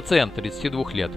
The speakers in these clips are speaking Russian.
Пациент 32 лет.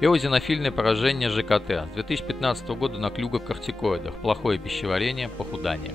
Эозинофильное поражение ЖКТ. С 2015 года на клюгокортикоидах. Плохое пищеварение, похудание.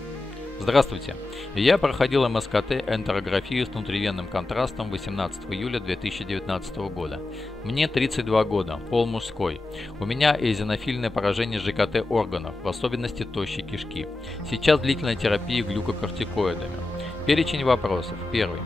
Здравствуйте. Я проходил МСКТ энтерографию с внутривенным контрастом 18 июля 2019 года. Мне 32 года, пол мужской. У меня эозинофильное поражение ЖКТ органов, в особенности тощей кишки. Сейчас длительная терапия глюкокортикоидами. Перечень вопросов. Первый.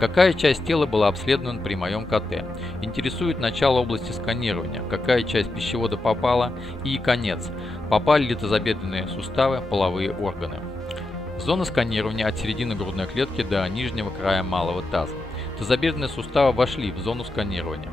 Какая часть тела была обследована при моем КТ? Интересует начало области сканирования, какая часть пищевода попала и конец. Попали ли тазобедренные суставы, половые органы. Зона сканирования от середины грудной клетки до нижнего края малого таза. Тазобедренные суставы вошли в зону сканирования.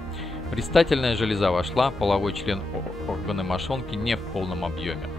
Предстательная железа вошла, половой член органы мошонки не в полном объеме.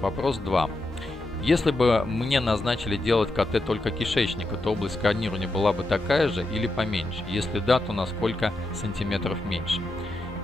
Вопрос 2. Если бы мне назначили делать КТ только кишечника, то область сканирования была бы такая же или поменьше? Если да, то на сколько сантиметров меньше?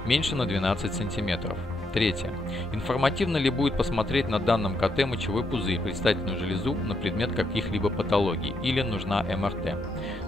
Меньше на 12 сантиметров. Третье. Информативно ли будет посмотреть на данном КТ мочевой пузырь, предстательную железу на предмет каких-либо патологий или нужна МРТ?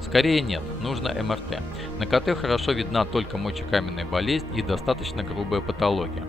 Скорее нет, нужно МРТ. На КТ хорошо видна только мочекаменная болезнь и достаточно грубая патология.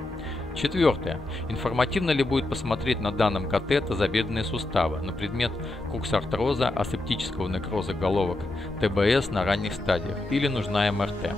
Четвертое. Информативно ли будет посмотреть на данном КТ тазобедренные суставы на предмет куксартроза, асептического некроза головок, ТБС на ранних стадиях или нужна МРТ?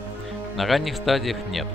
На ранних стадиях нет.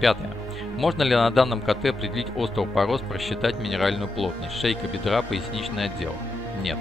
Пятое. Можно ли на данном КТ определить остеопороз, просчитать минеральную плотность, шейка бедра, поясничный отдел? Нет.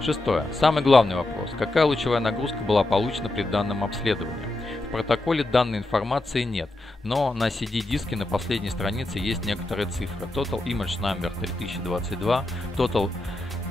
Шестое. Самый главный вопрос. Какая лучевая нагрузка была получена при данном обследовании? Протоколе данной информации нет, но на CD-диске на последней странице есть некоторые цифры. Total Image Number 3022, Total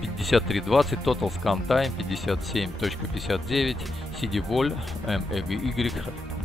5320, Total Scan Time 57.59, CD Vol MEGY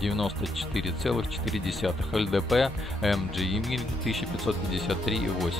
94,4, LDP MGE 1553,8.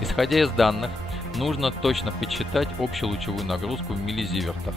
Исходя из данных, нужно точно подсчитать общую лучевую нагрузку в миллизивертах.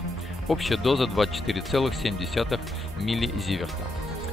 Общая доза 24,7 миллизиверта.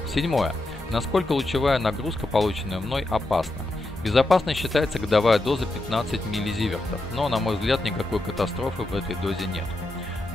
Седьмое. Насколько лучевая нагрузка, полученная мной, опасна? Безопасной считается годовая доза 15 миллизивертов, но, на мой взгляд, никакой катастрофы в этой дозе нет.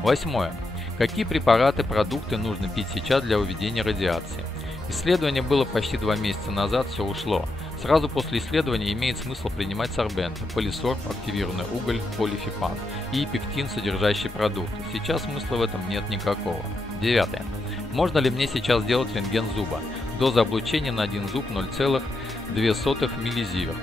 Восьмое. Какие препараты, продукты нужно пить сейчас для уведения радиации? Исследование было почти два месяца назад, все ушло. Сразу после исследования имеет смысл принимать сорбенты, полисорб, активированный уголь, полифипан и пектин, содержащий продукты. Сейчас смысла в этом нет никакого. Девятое. Можно ли мне сейчас сделать рентген зуба? Доза облучения на один зуб 0,02 миллизиверт.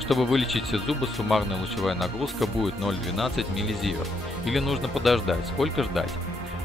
Чтобы вылечить все зубы, суммарная лучевая нагрузка будет 0,12 миллизиверт. Или нужно подождать? Сколько ждать?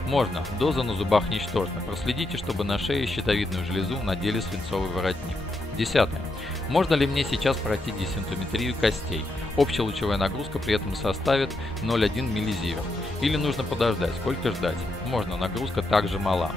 Можно, доза на зубах ничтожна. Проследите, чтобы на шее щитовидную железу надели свинцовый воротник. Десятое. Можно ли мне сейчас пройти десинтометрию костей? Общая лучевая нагрузка при этом составит 0,1 миллизиверт. Или нужно подождать? Сколько ждать? Можно, нагрузка также мала.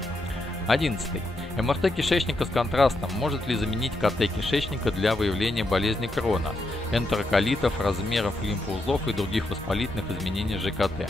11. МРТ кишечника с контрастом может ли заменить КТ кишечника для выявления болезни Крона, энтероколитов, размеров лимфоузлов и других воспалительных изменений ЖКТ?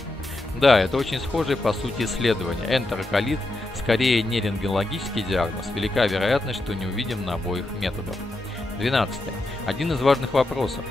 Да, это очень схожие по сути исследования. Энтероколит скорее не рентгенологический диагноз, велика вероятность, что не увидим на обоих методах. 12. Один из важных вопросов.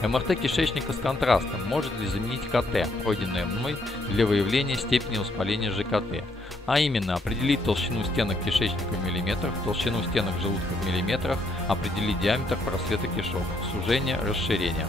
МРТ кишечника с контрастом может ли заменить КТ, пройденное мной для выявления степени воспаления ЖКТ, а именно определить толщину стенок кишечника в миллиметрах, толщину стенок желудка в миллиметрах, определить диаметр просвета кишок, сужение, расширение.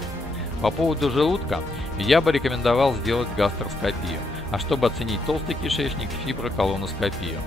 По поводу желудка, я бы рекомендовал сделать гастроскопию, а чтобы оценить толстый кишечник, фиброколоноскопию.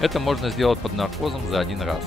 Это можно сделать под наркозом за один раз.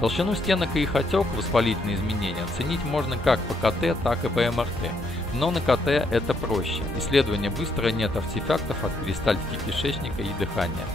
Толщину стенок и их отек, воспалительные изменения, оценить можно как по КТ, так и по МРТ. Но на КТ это проще. Исследование быстрое, нет артефактов от перистальтики кишечника и дыхания.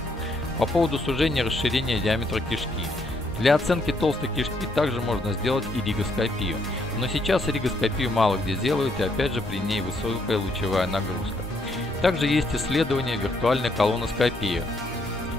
По поводу сужения и расширения диаметра кишки. Для оценки толстой кишки также можно сделать иригоскопию. Но сейчас иригоскопию мало где делают и опять же при ней высокая лучевая нагрузка. Также есть исследование виртуальной колоноскопии.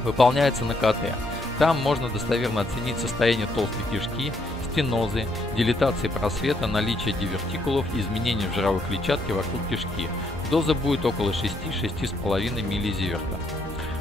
Выполняется на КТ. Там можно достоверно оценить состояние толстой кишки, стенозы, дилатации просвета, наличие дивертикулов, изменения в жировой клетчатке вокруг кишки. Доза будет около 6-6,5 миллизиверта.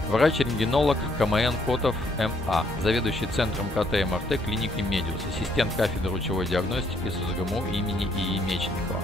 Врач-рентгенолог КМН Котов МА, заведующий центром КТ-МРТ клиники Медиус, ассистент кафедры лучевой диагностики СЗГМУ имени ИИ Мечникова.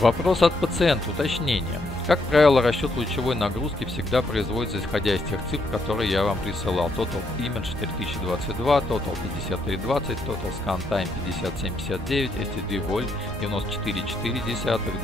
Вопрос от пациента. Уточнение. Как правило, расчет лучевой нагрузки всегда производится исходя из тех цифр, которые я вам присылал. Total Image 4022, Total 5320, Total Scan Time 5759, STD Volt 944,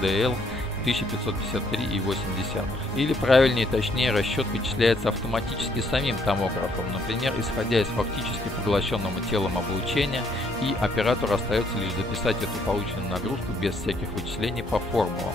DL 1553,8. Или правильнее точнее расчет вычисляется автоматически самим томографом, например, исходя из фактически поглощенного телом облучения, и оператору остается лишь записать эту полученную нагрузку без всяких вычислений по формулам.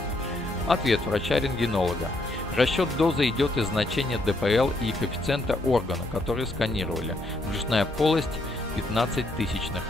Ответ врача-рентгенолога. Расчет дозы идет из значения ДПЛ и коэффициента органа, который сканировали. Брюшная полость 15 тысячных.